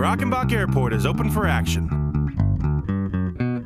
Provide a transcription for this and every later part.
Rokenbok Airport is open for action.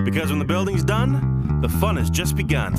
Because when the building's done, the fun has just begun.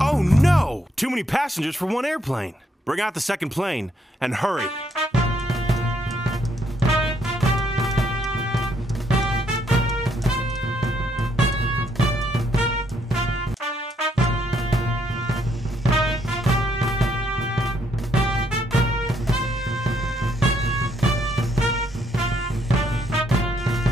Oh no! Too many passengers for one airplane. Bring out the second plane and hurry.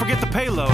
Forget the payload.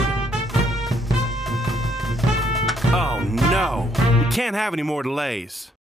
Oh no, we can't have any more delays.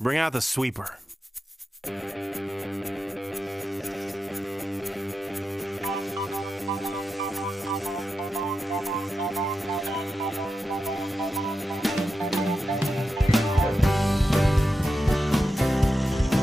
Bring out the sweeper.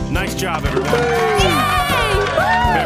Nice job, everyone. Takeoff,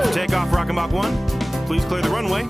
Rokenbok 1. Please clear the runway.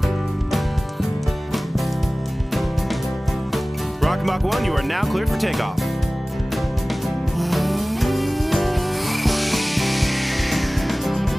Rokenbok 1, you are now cleared for takeoff.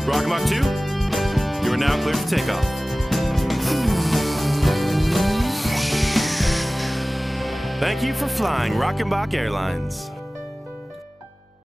Rokenbok 2, you are now cleared for takeoff. Thank you for flying Rokenbok Airlines.